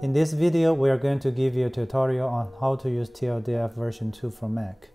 In this video, we are going to give you a tutorial on how to use TLDF version 2 for Mac.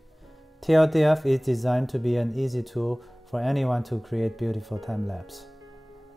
TLDF is designed to be an easy tool for anyone to create beautiful time-lapse.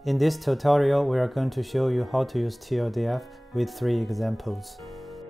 In this tutorial, we are going to show you how to use TLDF with three examples.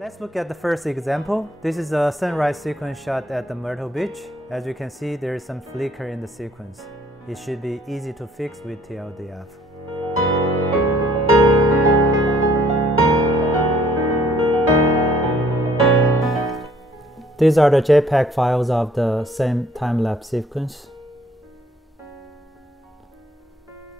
Let's look at the first example. This is a sunrise sequence shot at the Myrtle Beach. As you can see, there is some flicker in the sequence. It should be easy to fix with TLDF. These are the JPEG files of the same time-lapse sequence.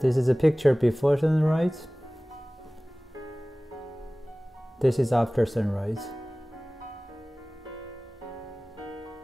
This is a picture before sunrise. This is after sunrise.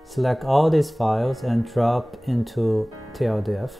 Select all these files and drop into TLDF.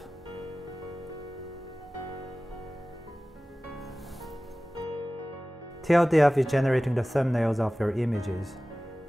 TLDF is generating the thumbnails of your images.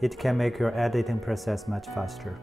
It can make your editing process much faster.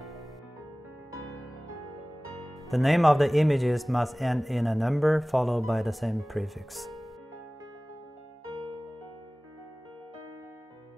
The name of the images must end in a number followed by the same prefix.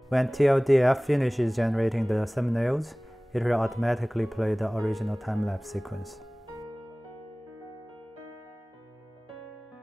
When TLDF finishes generating the thumbnails, it will automatically play the original time-lapse sequence.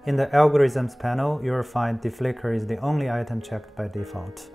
In the Algorithms panel, you will find deflicker is the only item checked by default.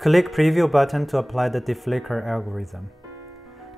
Click Preview button to apply the deflicker algorithm.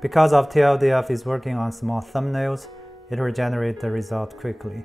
Because of TLDF is working on small thumbnails, it will generate the result quickly.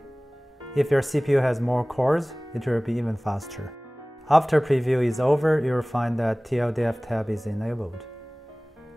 If your CPU has more cores, it will be even faster. After preview is over, you will find that TLDF tab is enabled.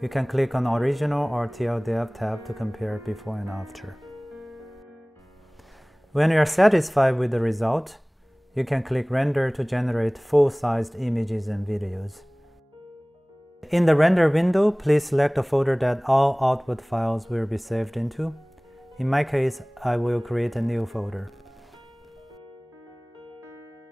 You can click on Original or TLDF tab to compare before and after. When you are satisfied with the result, you can click Render to generate full-sized images and videos. In the render window, please select a folder that all output files will be saved into. In my case, I will create a new folder.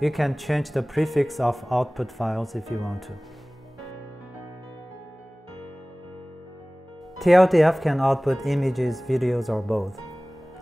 You can change the prefix of output files if you want to. TLDF can output images, videos, or both.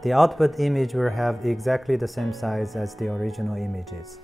The output image will have exactly the same size as the original images.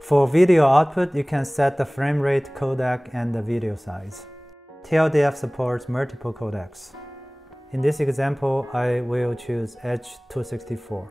For video output, you can set the frame rate, codec, and the video size. TLDF supports multiple codecs. In this example, I will choose H264.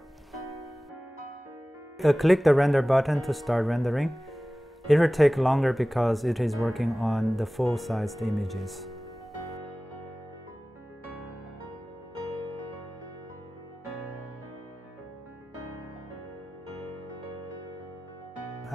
Uh, click the render button to start rendering. It will take longer because it is working on the full-sized images.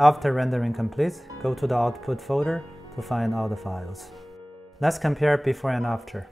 After rendering complete, go to the output folder to find all the files. Let's compare before and after.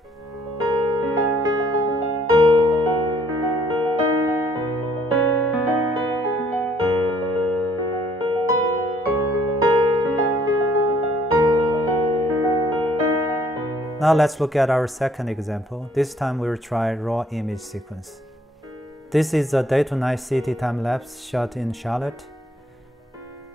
Now let's look at our second example. This time we'll try raw image sequence. This is a day to night city time lapse shot in Charlotte.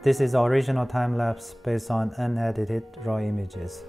This is original time lapse based on unedited raw images.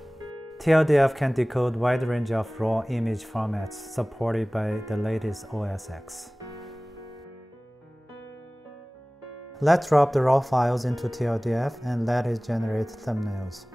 TLDF can decode wide range of raw image formats supported by the latest OS X. Let's drop the raw files into TLDF and let it generate thumbnails.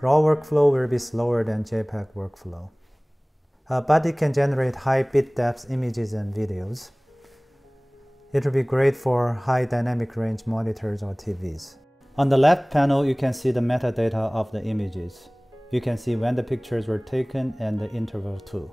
Raw workflow will be slower than JPEG workflow. Uh, but it can generate high bit depth images and videos. It will be great for high dynamic range monitors or TVs. On the left panel, you can see the metadata of the images. You can see when the pictures were taken and the interval too.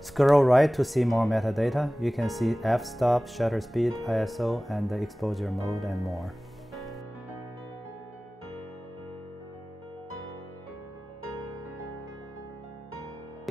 Scroll right to see more metadata. You can see f-stop, shutter speed, ISO, and the exposure mode and more.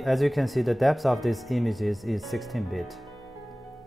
As you can see, the depth of these images is 16-bit.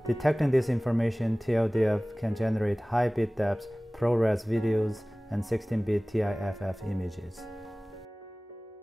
Detecting this information, TLDF can generate high bit depth ProRes videos and 16-bit TIFF images.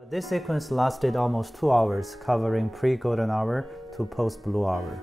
This sequence lasted almost 2 hours, covering pre-golden hour to post-blue hour.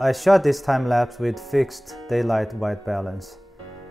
I shot this time lapse with fixed daylight white balance,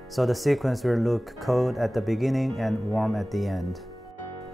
so the sequence will look cold at the beginning and warm at the end.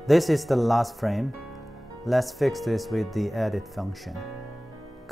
This is the last frame, Let's fix this with the Edit function.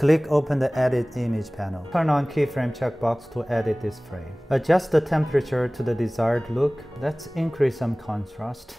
Click Open the Edit Image panel. Turn on Keyframe checkbox to edit this frame. Adjust the temperature to the desired look. Let's increase some contrast.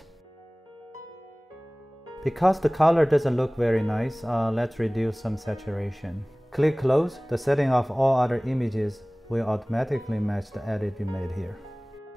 Because the color doesn't look very nice, uh, let's reduce some saturation. Click Close. The setting of all other images will automatically match the edit you made here.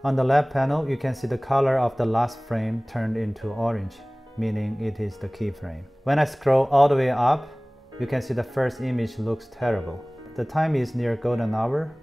On the left panel, you can see the color of the last frame turned into orange, meaning it is the keyframe. When I scroll all the way up, you can see the first image looks terrible. The time is near golden hour,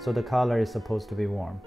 so the color is supposed to be warm.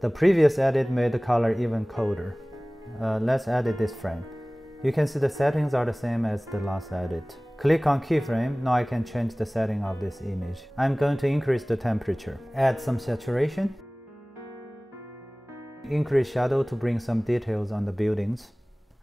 The previous edit made the color even colder. Uh, let's edit this frame. You can see the settings are the same as the last edit. Click on keyframe, now I can change the setting of this image. I'm going to increase the temperature. Add some saturation. Increase shadow to bring some details on the buildings.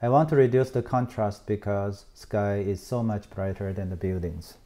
I want to reduce the contrast because sky is so much brighter than the buildings.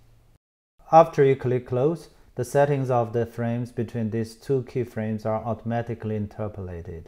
After you click close, the settings of the frames between these two keyframes are automatically interpolated.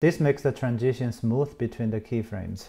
This makes the transition smooth between the keyframes.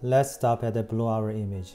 Let's stop at the blue hour image.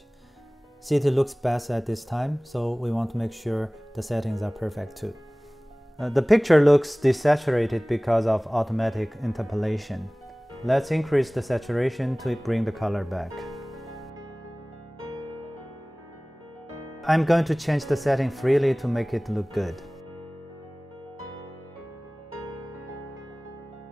City looks best at this time, so we want to make sure the settings are perfect too. Uh, the picture looks desaturated because of automatic interpolation. Let's increase the saturation to bring the color back. I'm going to change the setting freely to make it look good.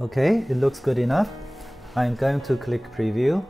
Okay, it looks good enough. I'm going to click preview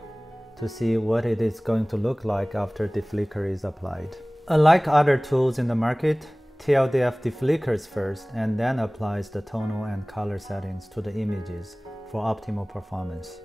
to see what it is going to look like after deflicker is applied. Unlike other tools in the market, TLDF deflickers first and then applies the tonal and color settings to the images for optimal performance.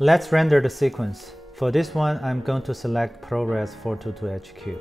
Let's render the sequence. For this one, I'm going to select ProRes 422HQ.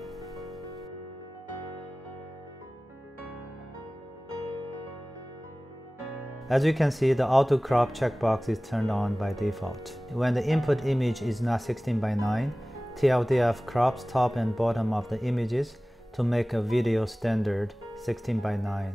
As you can see, the auto crop checkbox is turned on by default. When the input image is not 16 by 9, TLDF crops top and bottom of the images to make a video standard 16 by 9.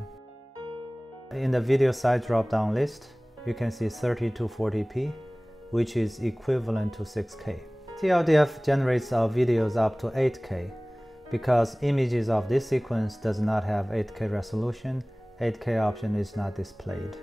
In the video size drop-down list, you can see 30 to 40p, which is equivalent to 6K. TLDF generates our videos up to 8K. Because images of this sequence does not have 8K resolution, 8K option is not displayed.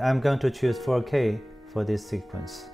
I'm going to choose 4K for this sequence.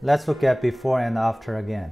Let's look at before and after again.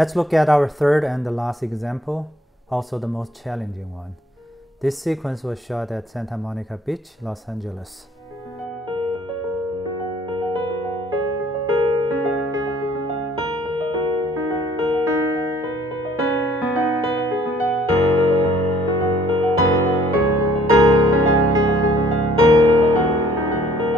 Let's look at our third and the last example also the most challenging one. This sequence was shot at Santa Monica Beach, Los Angeles.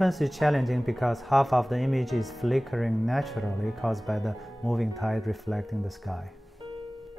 Sequence is challenging because half of the image is flickering naturally caused by the moving tide reflecting the sky.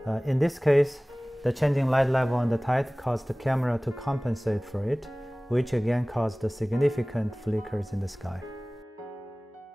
Uh, in this case, the changing light level on the tide caused the camera to compensate for it, which again caused the significant flickers in the sky.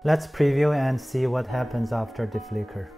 Let's preview and see what happens after deflicker.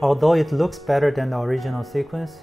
Although it looks better than the original sequence,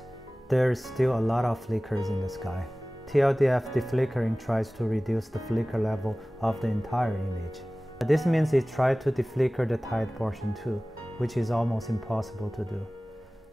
there's still a lot of flickers in the sky. TLDF deflickering tries to reduce the flicker level of the entire image. This means it tried to deflicker the tide portion too, which is almost impossible to do.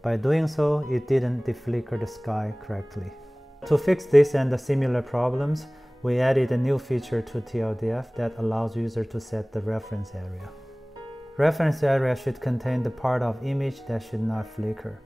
By doing so, it didn't deflicker the sky correctly. To fix this and the similar problems, we added a new feature to TLDF that allows users to set the reference area. Reference area should contain the part of image that should not flicker.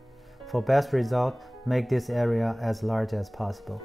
For best result, make this area as large as possible.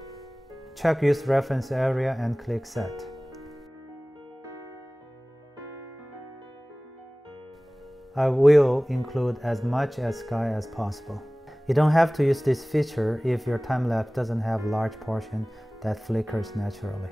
Check use reference area and click set. I will include as much as sky as possible. You don't have to use this feature if your time-lapse doesn't have large portion that flickers naturally.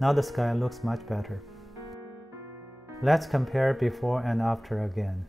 Now the sky looks much better. Let's compare before and after again.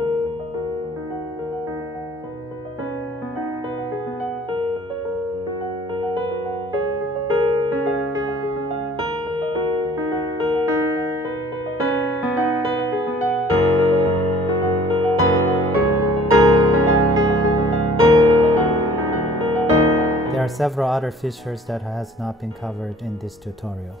Several other features that has not been covered in this tutorial.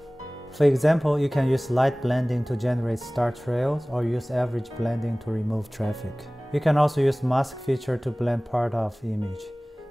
For example, you can use light blending to generate star trails or use average blending to remove traffic. You can also use mask feature to blend part of image.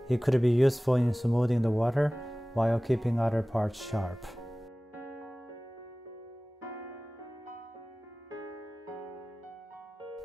It could be useful in smoothing the water while keeping other parts sharp.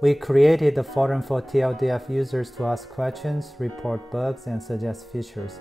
We created a forum for TLDF users to ask questions, report bugs, and suggest features.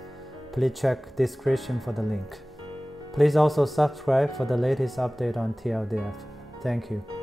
Please check description for the link. Please also subscribe for the latest update on TLDF. Thank you.